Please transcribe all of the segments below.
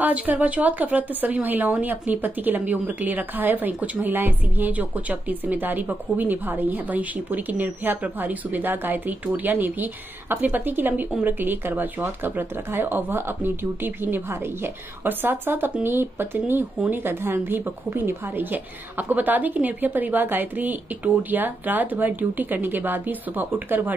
आज करवा चौथ का व्रत सभी महिलाओं ने अपने पति की लंबी उम्र के लिए रखा है। वहीं कुछ महिलाएँ ऐसी भी हैं जो कुछ अपनी ज़िम्मेदारी बखूबी निभा रही हैं। वहीं शिवपुरी की निर्भया प्रभारी सूबेदार गायत्री टोरिया ने भी अपने पति की लंबी उम्र के लिए करवा चौथ का व्रत रखा है और वह अपनी ड्यूटी भी निभा रही है और साथ साथ अपनी पत्नी होने का धर्म भी बखूबी निभा रही है। आपको बता दें कि निर्भया परिवार गायत्री टोरिया रात भर ड्यूटी करने के बाद भी सुबह उठकर वह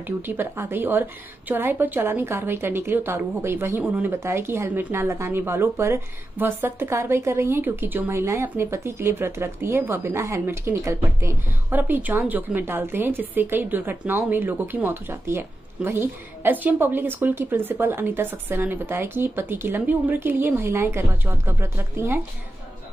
ड्यूटी पर आ गई और चौराहे पर चलानी कार्रवाई करने के लिए उतारू हो गई। वहीं उन्होंने बताया कि हेलमेट न लगाने वालों पर पर वह सख्त कार्रवाई कर रही हैं, क्योंकि जो महिलाएँ अपने पति के लिए व्रत रखती है, वह बिना हेलमेट के निकल पड़ते हैं और अपनी जान जोखिम में डालते हैं, जिससे कई दुर्घटनाओं में लोगों की मौत हो जाती है। वहीं एसडीएम पब्लिक स्कूल की प्रिंसिपल अनिता सक्सेना ने बताया कि पति की लंबी उम्र के लिए महिलाएँ करवा चौथ का व्रत रखती हैं,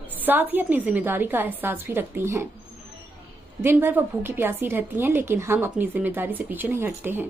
साथ ही अपनी ज़िम्मेदारी का एहसास भी रखती हैं। दिन भर वह भूखी प्यासी रहती हैं, लेकिन हम अपनी ज़िम्मेदारी से पीछे नहीं हटते हैं।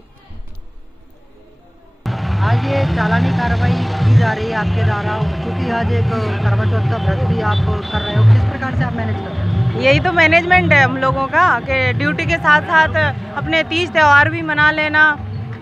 आज ये चालानी कार्रवाई की जा रही है आपके द्वारा, क्योंकि आज एक करवा चौथ का व्रत भी आप कर रहे हो। किस प्रकार से आप मैनेज कर रहे हैं? यही तो मैनेजमेंट है हम लोगों का, कि ड्यूटी के साथ साथ अपने तीज त्यौहार भी मना लेना,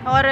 और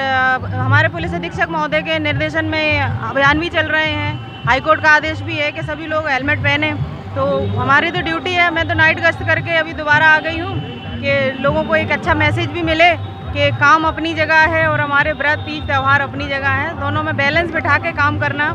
हमारे पुलिस अधीक्षक महोदय के निर्देशन में अभियान भी चल रहे हैं। हाईकोर्ट का आदेश भी है कि सभी लोग हेलमेट पहने। तो हमारी तो ड्यूटी है, मैं तो नाइट गश्त करके अभी दोबारा आ गई हूँ, कि लोगों को एक अच्छा मैसेज भी मिले कि काम अपनी जगह है और हमारे व्रत तीज त्यौहार अपनी जगह है। दोनों में बैलेंस बिठा के काम करना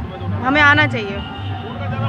हमें आना चाहिए।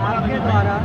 आपके द्वारा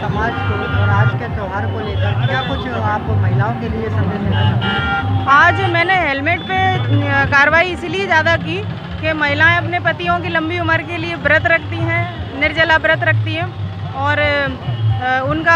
समाज को और आज के त्यौहार को लेकर क्या कुछ आप महिलाओं के लिए संदेश देना चाहते आज मैंने हेलमेट पे कार्रवाई इसलिए ज़्यादा की कि महिलाएँ अपने पतियों की लंबी उम्र के लिए व्रत रखती हैं निर्जला व्रत रखती हैं और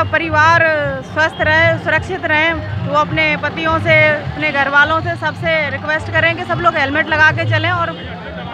परिवार स्वस्थ रहे सुरक्षित रहे तो वो अपने पतियों से अपने घर वालों से सबसे रिक्वेस्ट करें कि सब लोग हेलमेट लगा के चलें और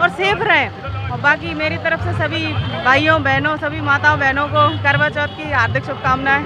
और सेफ़ रहें। और बाकी मेरी तरफ़ से सभी भाइयों बहनों सभी माताओं बहनों को करवा चौथ की हार्दिक शुभकामनाएँ।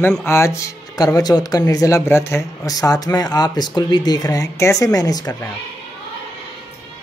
मैम आज करवा चौथ का निर्जला व्रत है और साथ में आप स्कूल भी देख रहे हैं। कैसे मैनेज कर रहे हैं आप?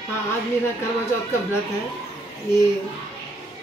हाँ आज मेरा करवा चौथ का व्रत है। ये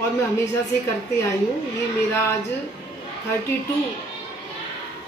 और मैं हमेशा से करते आई हूँ। ये मेरा आज थर्टी टू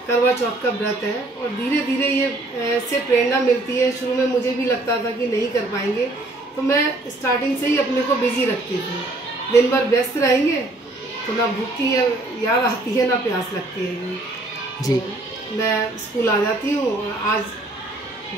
करवा चौथ का व्रत है और धीरे धीरे ये ऐसे प्रेरणा मिलती है। शुरू में मुझे भी लगता था कि नहीं कर पाएँगे तो मैं स्टार्टिंग से ही अपने को बिज़ी रखती थी। दिन भर व्यस्त रहेंगे तो ना भूख की याद आती है ना प्यास लगती है जी। तो मैं स्कूल आ जाती हूँ आज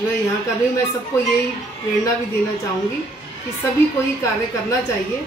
जो है यहाँ कर रही हूँ मैं सबको यही प्रेरणा भी देना चाहूँगी कि सभी को ही कार्य करना चाहिए।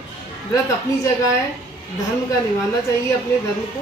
व्रत अपनी जगह है धर्म का निभाना चाहिए अपने धर्म को।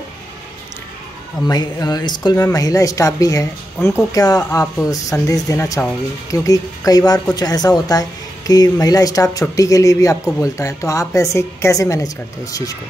स्कूल में महिला स्टाफ भी है उनको क्या आप संदेश देना चाहोगे? क्योंकि कई बार कुछ ऐसा होता है कि महिला स्टाफ छुट्टी के लिए भी आपको बोलता है तो आप ऐसे कैसे मैनेज करते हैं इस चीज़ को?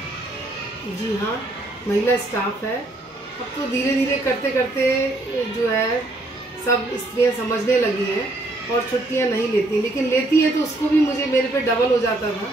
जी हाँ महिला स्टाफ है अब तो धीरे धीरे करते करते जो है सब स्त्रियाँ समझने लगी हैं और छुट्टियाँ नहीं लेती। लेकिन लेती है तो उसको भी मुझे मेरे पे डबल हो जाता था।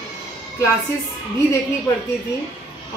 क्लासेस भी देखनी पड़ती थी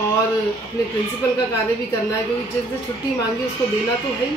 और अपने प्रिंसिपल का कार्य भी करना है, क्योंकि जिसने छुट्टी मांगी उसको देना तो है ही।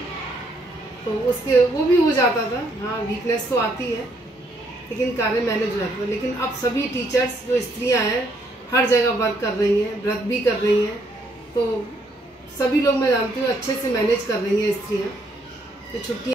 तो उसके वो भी हो जाता था हाँ वीकनेस तो आती है, लेकिन कार्य मैनेज हो जाता लेकिन अब सभी टीचर्स जो स्त्रियाँ हैं, हर जगह वर्क कर रही हैं, व्रत भी कर रही हैं तो सभी लोग मैं जानती हूँ अच्छे से मैनेज कर रही हैं स्त्रियाँ। तो छुट्टी